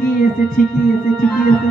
ঠিকই আছে ঠিকই আছে ঠিকই আছে।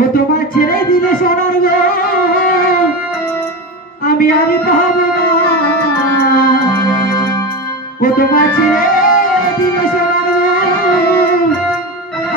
ও তোমার ছেড়ে দিলে সোনার গো, আমি আর পাব না। ও তোমার ছেড়ে দিলে সোনার গো,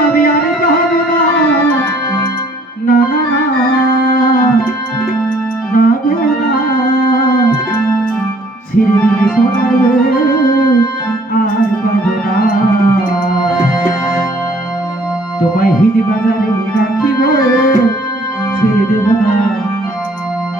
আমি আর পাব না। না না না গো, না। ছেড়ে দিলে সোনার গো। জানি রাখিব ছেড়ব না।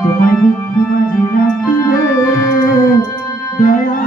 তোমায় দুঃখ মাঝে রাখিব দয়া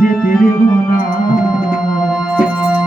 যেতে দেব না।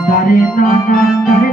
তারে না, তারে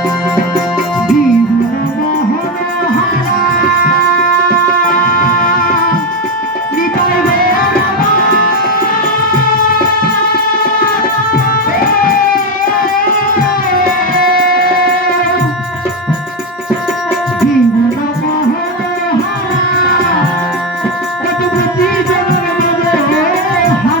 Yeah.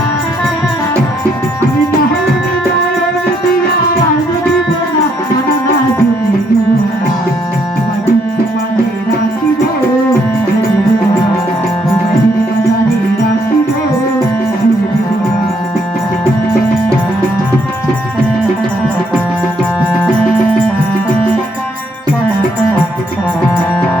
time.